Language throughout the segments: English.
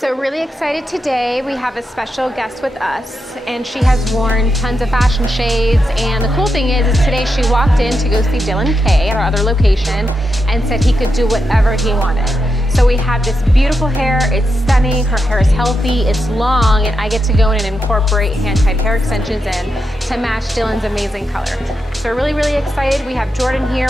So really excited today. We have a special guest with us and she has worn tons of fashion shades. And the cool thing is, is today she walked in to go see Dillon Kay at our other location and said he could do whatever he wanted. So we have this beautiful hair, it's stunning, her hair is healthy, it's long, and I get to go in and incorporate hand-tied hair extensions in to match Dillon's amazing color. So we're really, really excited. We have Jordan here,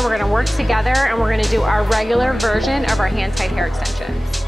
we're gonna work together and we're gonna do our regular version of our hand-tied hair extensions.